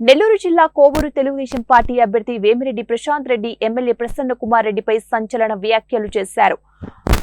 నెల్లూరు జిల్లా కోవూరు తెలుగుదేశం పార్టీ అభ్యర్థి వేమిరెడ్డి ప్రశాంత్ రెడ్డి ఎమ్మెల్యే ప్రసన్న కుమార్ రెడ్డిపై సంచలన వ్యాఖ్యలు చేశారు.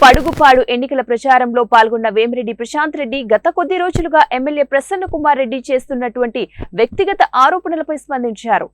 పడుగుపాడు ఎన్నికల ప్రచారంలో పాల్గొన్న వేమిరెడ్డి ప్రశాంత్ రెడ్డి గత కొద్ది రోజులుగా ఎమ్మెల్యే ప్రసన్న కుమార్ రెడ్డి చేస్తున్నటువంటి వ్యక్తిగత ఆరోపణలపై స్పందించారు.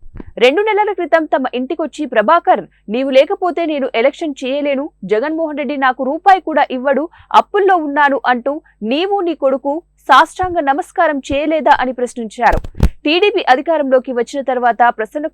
రెండు నెలల క్రితం తమ ఇంటికొచ్చి ప్రభాకర్ నీవు లేకపోతే నేను ఎలక్షన్ చేయలేను. జగన్మోహన్ రెడ్డి నాకు రూపాయి కూడా ఇవ్వడు. అప్పుల్లో ఉన్నాను అంటూ నీవు నీ కొడుకు సాష్టాంగ నమస్కారం చేయలేదా అని ప్రశ్నించారు. టీడీపీ అధికారంలోకి వచ్చిన తర్వాత ప్రసన్న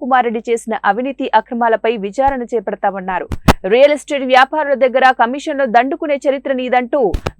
చేసిన అవినీతి అక్రమాలపై విచారణ చేపడతామన్నారు. రియల్ ఎస్టేట్ వ్యాపారుల దగ్గర కమిషన్లు దండుకునే చరిత్ర నీదంటూ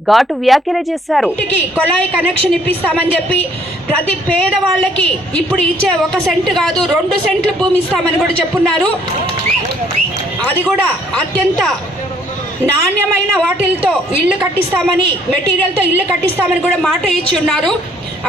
ఘాటు వ్యాఖ్యలు చేశారు. కొలాయి కనెక్షన్ ఇప్పిస్తామని చెప్పి ప్రతి పేదవాళ్ళకి ఇప్పుడు ఇచ్చే ఒక సెంట్ కాదు రెండు సెంట్లు భూమి ఇస్తామని కూడా చెప్పున్నారు. అది కూడా అత్యంత నాణ్యమైన వాటిలతో ఇల్లు కట్టిస్తామని మెటీరియల్తో ఇల్లు కట్టిస్తామని కూడా మాట ఇచ్చి ఉన్నారు.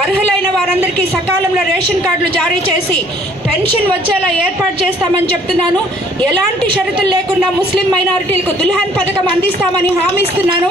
అర్హులైన వారందరికీ సకాలంలో రేషన్ కార్డులు జారీ చేసి పెన్షన్ వచ్చేలా ఏర్పాటు చేస్తామని చెప్తున్నాను. ఎలాంటి షరతులు లేకుండా ముస్లిం మైనారిటీలకు దుల్హాన్ పథకం అందిస్తామని హామీ ఇస్తున్నాను.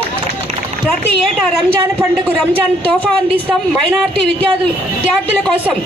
ప్రతి ఏటా రంజాన్ పండుగ రంజాన్ తోఫా అందిస్తాం. మైనారిటీ విద్యార్థు విద్యార్థుల కోసం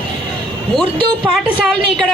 ఉర్దూ పాఠశాలని ఇక్కడ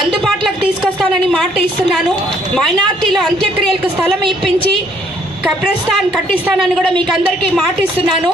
అందుబాటులోకి తీసుకొస్తానని మాట ఇస్తున్నాను. మైనార్టీల అంత్యక్రియలకు స్థలం ఇప్పించి కబ్రస్థాన్ కట్టిస్తానని కూడా మీకు అందరికీ మాట ఇస్తున్నాను.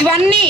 ఇవన్నీ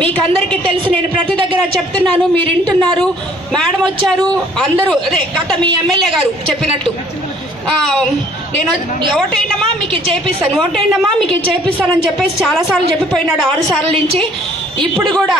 మీకు అందరికీ తెలుసు. నేను ప్రతి దగ్గర చెప్తున్నాను మీరు వింటున్నారు. మేడం వచ్చారు అందరూ అదే గత మీ ఎమ్మెల్యే గారు చెప్పినట్టు. నేను ఓటేయండమ్మా మీకు ఇది చేపిస్తాను. ఓటేయండమ్మా మీకు ఇది చేపిస్తానని చెప్పేసి చాలాసార్లు చెప్పిపోయినాడు ఆరు సార్ల నుంచి. ఇప్పుడు కూడా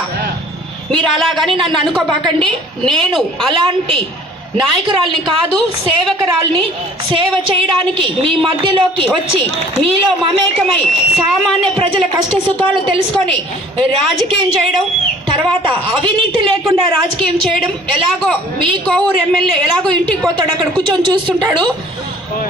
మీరు అలాగని నన్ను అనుకోబాకండి. నేను అలాంటి నాయకురాల్ని కాదు సేవకురాల్ని సేవ చేయడానికి మీ మధ్యలోకి వచ్చి మీలో మమేకమై సామాన్య ప్రజల కష్ట సుఖాలు తెలుసుకొని రాజకీయం చేయడం తర్వాత అవినీతి లేకుండా రాజకీయం చేయడం ఎలాగో మీ కోవూరు ఎమ్మెల్యే ఎలాగో ఇంటికి పోతాడు అక్కడ కూర్చొని చూస్తుంటాడు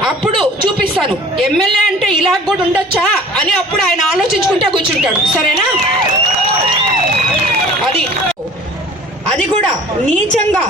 అప్పుడు చూపిస్తాను. ఎమ్మెల్యే అంటే ఇలా కూడా ఉండొచ్చా అని అప్పుడు ఆయన ఆలోచించుకుంటే కూర్చుంటాడు. సరేనా? అది అది కూడా నీచంగా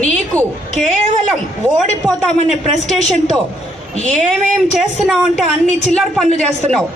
నీకు కేవలం ఓడిపోతామనే ప్రెస్టేషన్తో ఏమేం చేస్తున్నావు అంటే అన్ని చిల్లర పనులు చేస్తున్నావు.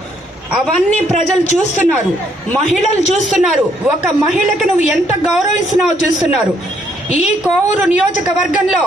అవన్నీ ప్రజలు చూస్తున్నారు మహిళలు చూస్తున్నారు. ఒక మహిళకు నువ్వు ఎంత గౌరవిస్తున్నావో చూస్తున్నారు. ఈ కోవూరు నియోజకవర్గంలో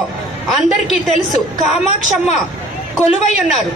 అందరికీ తెలుసు కామాక్షమ్మ కొలువై ఉన్నారు.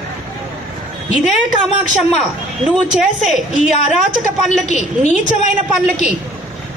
ఇదే కామాక్షమ్మ నువ్వు చేసే ఈ అరాచక పనులకి నీచమైన పనులకి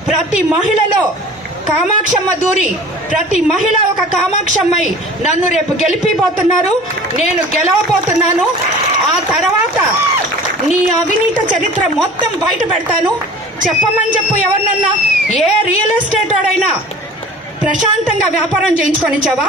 ప్రతి మహిళలో కామాక్షమ్మ దూరి ప్రతి మహిళ ఒక కామాక్షమ్మై నన్ను రేపు గెలిపిపోతున్నారు. నేను గెలవబోతున్నాను. ఆ తర్వాత నీ అవినీత చరిత్ర మొత్తం బయట పెడతాను. చెప్పమని చెప్పు ఎవరినన్నా? ఏ రియల్ ఎస్టేట్ వాడైనా ప్రశాంతంగా వ్యాపారం చేయించుకొని ఇచ్చావా?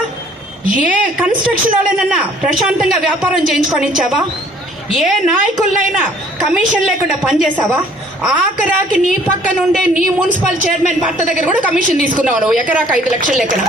ఏ కన్స్ట్రక్షన్ వాళ్ళనన్నా ప్రశాంతంగా వ్యాపారం చేయించుకొని ఇచ్చావా? ఏ నాయకులనైనా కమిషన్ లేకుండా పనిచేసావా ఆఖరాకి నీ పక్కన ఉండే నీ మున్సిపల్ చైర్మన్ భర్త దగ్గర కూడా కమిషన్ తీసుకున్నావు నువ్వు. ఎకరాకు ఐదు లక్షల లెక్కన.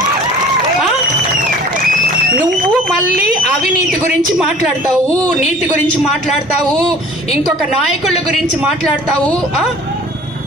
నువ్వు మళ్ళీ అవినీతి గురించి మాట్లాడతావు నీతి గురించి మాట్లాడతావు ఇంకొక నాయకుల గురించి మాట్లాడతావు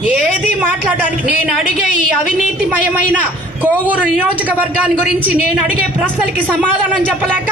ఏది మాట్లాడడానికి నేను అడిగే ఈ అవినీతిమయమైన కోవూరు నియోజకవర్గాన్ని గురించి నేను అడిగే ప్రశ్నలకి సమాధానం చెప్పలేక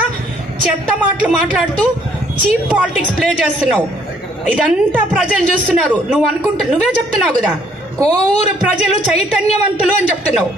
చెత్త మాటలు మాట్లాడుతూ చీప్ పాలిటిక్స్ ప్లే చేస్తున్నావు. ఇదంతా ప్రజలు చూస్తున్నారు. నువ్వు అనుకుంటు నువ్వే చెప్తున్నావు కదా. కోరు ప్రజలు చైతన్యవంతులు అని చెప్తున్నావు.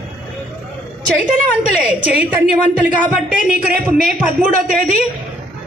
చైతన్యవంతులే. చైతన్యవంతులు కాబట్టే నీకు రేపు మే పదమూడో తేదీ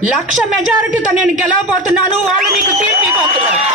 లక్ష మెజారిటీతో నేను గెలవబోతున్నాను. వాళ్ళు నీకు తీర్పు ఇవ్వబోతున్నారు.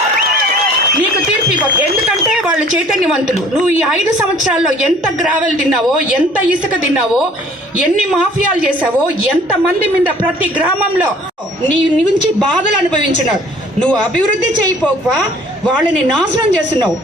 నీకు తీర్పు ఇవ్వదు ఎందుకంటే వాళ్ళు చైతన్యవంతులు. నువ్వు ఈ ఐదు సంవత్సరాల్లో ఎంత గ్రావెల్ తిన్నావో ఎంత ఇసుక తిన్నావో ఎన్ని మాఫియాలు చేసావో ఎంత మంది మీద ప్రతి గ్రామంలో నీ నుంచి బాధలు అనుభవించినారు. నువ్వు అభివృద్ధి చేయిపోక వాళ్ళని నాశనం చేస్తున్నావు.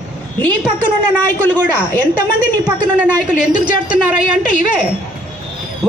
నీ పక్కనున్న నాయకులు కూడా ఎంతమంది నీ పక్కనున్న నాయకులు ఎందుకు చేరుతున్నారయ్య అంటే ఇవే.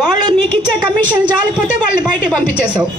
వాళ్ళు నీకు ఇచ్చే కమిషన్ జాలిపోతే వాళ్ళని బయటకు పంపించేశావు.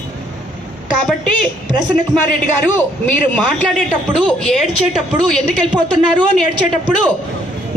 కాబట్టి ప్రసన్న కుమార్ రెడ్డి గారు మీరు మాట్లాడేటప్పుడు ఏడ్చేటప్పుడు ఎందుకు వెళ్ళిపోతున్నారు అని ఏడ్చేటప్పుడు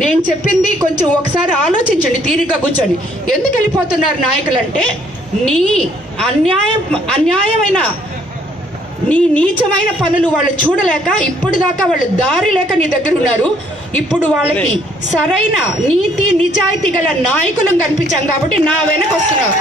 నేను చెప్పింది కొంచెం ఒకసారి ఆలోచించండి తీరిగ్గా కూర్చొని ఎందుకు వెళ్ళిపోతున్నారు నాయకులంటే నీ అన్యాయం అన్యాయమైన నీ నీచమైన పనులు వాళ్ళు చూడలేక ఇప్పుడు దాకా వాళ్ళు దారి లేక నీ దగ్గర ఉన్నారు. ఇప్పుడు వాళ్ళకి సరైన నీతి నిజాయితీ గల నాయకులను కనిపించాం కాబట్టి నా వెనక వస్తున్నారు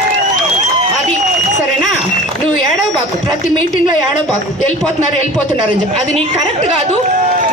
అది సరేనా? నువ్వు ఏడవబాకు ప్రతి మీటింగ్లో ఏడవబాకు వెళ్ళిపోతున్నారు వెళ్ళిపోతున్నారు అని చెప్పి. అది నీకు కరెక్ట్ కాదు.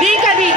నీకు అది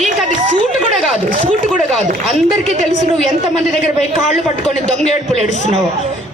నీకు అది సూట్ కూడా కాదు. సూట్ కూడా కాదు. అందరికీ తెలుసు నువ్వు ఎంతమంది దగ్గర పోయి కాళ్ళు పట్టుకొని దొంగ ఏడుపులు ఏడుస్తున్నావు.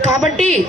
కాబట్టి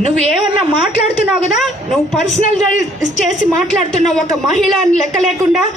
నువ్వు ఏమన్నా మాట్లాడుతున్నావు కదా? నువ్వు పర్సనల్ చేసి మాట్లాడుతున్నావు ఒక మహిళ అని లెక్క లేకుండా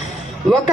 ఒక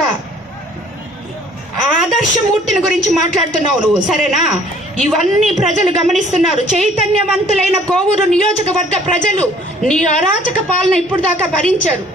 ఆదర్శమూర్తిని గురించి మాట్లాడుతున్నావు నువ్వు సరేనా? ఇవన్నీ ప్రజలు గమనిస్తున్నారు. చైతన్యవంతులైన కోవూరు నియోజకవర్గ ప్రజలు నీ అరాచక పాలన ఇప్పుడు దాకా భరించారు.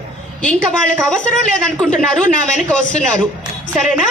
ఇంకా వాళ్ళకి అవసరం లేదనుకుంటున్నారు నా వెనక వస్తున్నారు. సరేనా?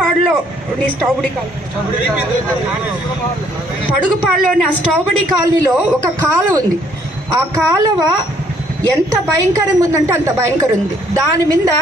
పడుగుపాడులో స్టౌబడి కాలనీ. పడుగుపాడులోని ఆ స్టౌబడి కాలనీలో ఒక కాలువ ఉంది. ఆ కాలువ ఎంత భయంకరంగా ఉందంటే అంత భయంకరం ఉంది. దాని మీద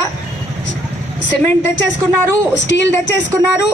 సిమెంట్ తెచ్చేసుకున్నారు స్టీల్ తెచ్చేసుకున్నారు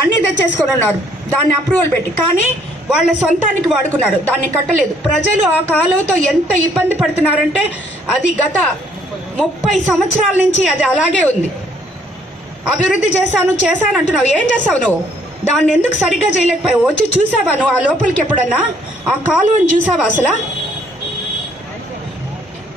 అన్నీ తెచ్చేసుకొని ఉన్నారు. దాన్ని అప్రూవల్ పెట్టి. కానీ వాళ్ళ సొంతానికి వాడుకున్నారు. దాన్ని కట్టలేదు. ప్రజలు ఆ కాలువతో ఎంత ఇబ్బంది పడుతున్నారంటే అది గత ముప్పై సంవత్సరాల నుంచి అది అలాగే ఉంది. అభివృద్ధి చేశాను చేశాను అంటున్నావు. ఏం చేస్తావు నువ్వు? దాన్ని ఎందుకు సరిగ్గా చేయలేకపోయావు? వచ్చి చూసావా నువ్వు? ఆ లోపలికి ఎప్పుడన్నా? ఆ కాలువను చూసావా అసలు?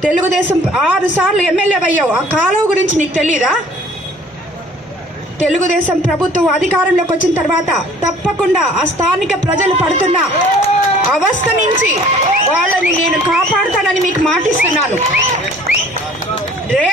తెలుగుదేశం ఆరు సార్లు ఎమ్మెల్యే అయ్యావు. ఆ కాలువ గురించి నీకు తెలీదా? తెలుగుదేశం ప్రభుత్వం అధికారంలోకి వచ్చిన తర్వాత తప్పకుండా ఆ స్థానిక ప్రజలు పడుతున్న అవస్థ నుంచి వాళ్ళని నేను కాపాడుతానని మీకు మాటిస్తున్నాను.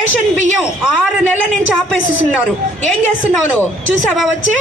రేషన్ బియ్యం ఆరు నెలల నుంచి ఆపేసిస్తున్నారు. ఏం చేస్తున్నావు నువ్వు? చూసావా వచ్చి?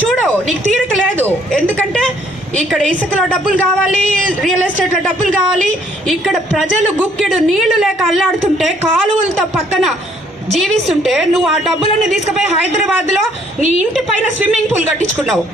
చూడు నీకు తీరిక లేదు. ఎందుకంటే ఇక్కడ ఇసుకలో డబ్బులు కావాలి రియల్ ఎస్టేట్లో డబ్బులు కావాలి. ఇక్కడ ప్రజలు గుక్కెడు నీళ్ళు లేక అల్లాడుతుంటే కాలువలతో పక్కన జీవిస్తుంటే నువ్వు ఆ డబ్బులన్నీ తీసుకుపోయి హైదరాబాద్లో నీ ఇంటి పైన స్విమ్మింగ్ పూల్ కట్టించుకున్నావు.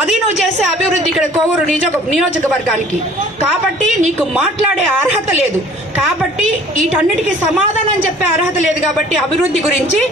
అది నువ్వు చేసే అభివృద్ధి ఇక్కడ కోవూరు నియోజక నియోజకవర్గానికి. కాబట్టి నీకు మాట్లాడే అర్హత లేదు. కాబట్టి వీటన్నిటికీ సమాధానం చెప్పే అర్హత లేదు కాబట్టి అభివృద్ధి గురించి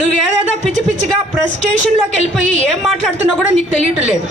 నువ్వేదేదో పిచ్చి పిచ్చిగా ప్రెస్టేషన్లోకి వెళ్ళిపోయి ఏం మాట్లాడుతున్నావు కూడా నీకు తెలియటం లేదు.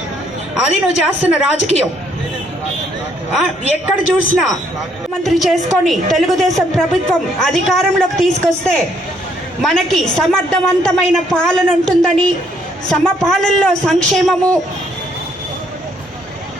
అది నువ్వు చేస్తున్న రాజకీయం. ఎక్కడ చూసినా మంత్రి చేసుకొని తెలుగుదేశం ప్రభుత్వం అధికారంలోకి తీసుకొస్తే మనకి సమర్థవంతమైన పాలన ఉంటుందని సమపాలనలో సంక్షేమము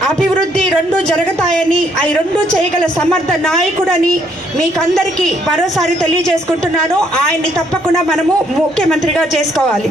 అభివృద్ధి రెండు జరుగుతాయని అవి రెండు చేయగల సమర్థ నాయకుడని మీకందరికీ మరోసారి తెలియజేసుకుంటున్నాను. ఆయన్ని తప్పకుండా మనము ముఖ్యమంత్రిగా చేసుకోవాలి.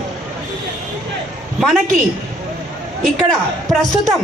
మనకి ఇక్కడ ప్రస్తుతం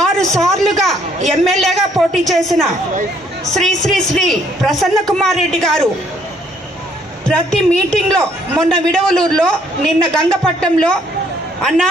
ఆరు సార్లుగా ఎమ్మెల్యేగా పోటీ చేసిన శ్రీ శ్రీ శ్రీ ప్రసన్న కుమార్ రెడ్డి గారు ప్రతి మీటింగ్లో మొన్న విడవలూరులో నిన్న గంగపట్నంలో అన్న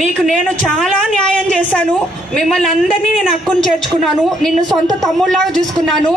మీకు నేను చాలా న్యాయం చేశాను. మిమ్మల్ని అందరినీ నేను హక్కును చేర్చుకున్నాను. నిన్ను సొంత తమ్ముళ్ళలాగా చూసుకున్నాను.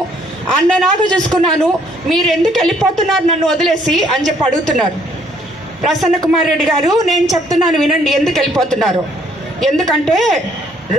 అన్నలాగా చూసుకున్నాను. మీరు ఎందుకు వెళ్ళిపోతున్నారు నన్ను వదిలేసి అని చెప్పి అడుగుతున్నారు. ప్రసన్న కుమార్ రెడ్డి గారు నేను చెప్తున్నాను వినండి ఎందుకు వెళ్ళిపోతున్నారు? ఎందుకంటే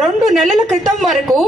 రెండు నెలల క్రితం వరకు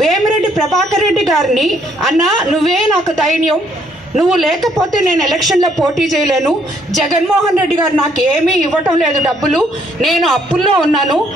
వేమిరెడ్డి ప్రభాకర్ రెడ్డి గారిని అన్న నువ్వే నాకు దైన్యం నువ్వు లేకపోతే నేను ఎలక్షన్లో పోటీ చేయలేను. జగన్మోహన్ రెడ్డి గారు నాకు ఏమీ ఇవ్వటం లేదు డబ్బులు. నేను అప్పుల్లో ఉన్నాను.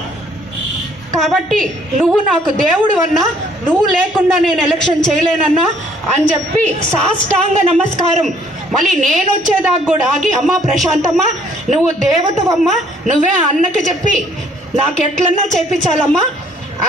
కాబట్టి నువ్వు నాకు దేవుడు అన్నా నువ్వు లేకుండా నేను ఎలక్షన్ చేయలేనన్నా అని చెప్పి సాష్టాంగ నమస్కారం. మళ్ళీ నేను వచ్చేదాకా కూడా ఆగి అమ్మ ప్రశాంతమ్మ నువ్వు దేవతవమ్మ నువ్వే అన్నకి చెప్పి నాకు ఎట్లన్నా చేపించాలమ్మా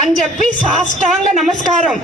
అని చెప్పి సాష్టాంగ నమస్కారం.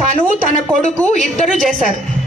తను తన కొడుకు ఇద్దరు చేశారు.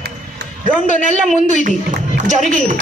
రెండు నెలల ముందు ఇది జరిగింది.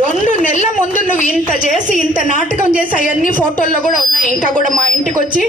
రెండు నెలల ముందు నువ్వు ఇంత చేసి ఇంత నాటకం చేసి అవన్నీ ఫోటోల్లో కూడా ఉన్నాయి. ఇంకా కూడా మా ఇంటికి వచ్చి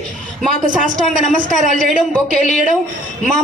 మాకు సాష్టాంగ నమస్కారాలు చేయడం బొకేలు ఇవ్వడం మా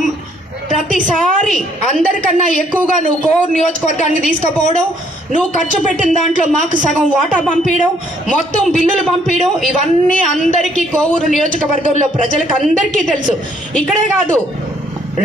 ప్రతిసారి అందరికన్నా ఎక్కువగా నువ్వు కోర్ నియోజకవర్గానికి తీసుకుపోవడం నువ్వు ఖర్చు పెట్టిన దాంట్లో మాకు సగం వాటా పంపించడం మొత్తం బిల్లులు పంపించడం ఇవన్నీ అందరికీ కోవూరు నియోజకవర్గంలో ప్రజలకు అందరికీ తెలుసు. ఇక్కడే కాదు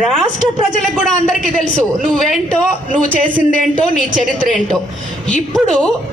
రాష్ట్ర ప్రజలకు కూడా అందరికీ తెలుసు. నువ్వేంటో నువ్వు చేసిందేంటో నీ చరిత్ర ఏంటో. ఇప్పుడు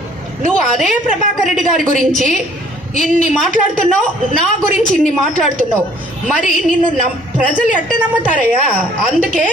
నువ్వు అదే ప్రభాకర్ రెడ్డి గారి గురించి ఇన్ని మాట్లాడుతున్నావు నా గురించి ఇన్ని మాట్లాడుతున్నావు. మరి నిన్ను నమ్ ప్రజలు ఎట్ట నమ్ముతారయ్యా? అందుకే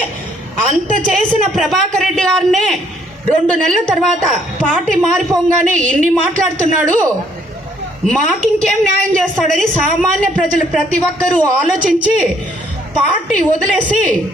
అంత చేసిన ప్రభాకర్ రెడ్డి గారినే రెండు నెలల తర్వాత పార్టీ మారిపోగానే ఇన్ని మాట్లాడుతున్నాడు. మాకింకేం న్యాయం చేస్తాడని సామాన్య ప్రజలు ప్రతి ఒక్కరూ ఆలోచించి పార్టీ వదిలేసి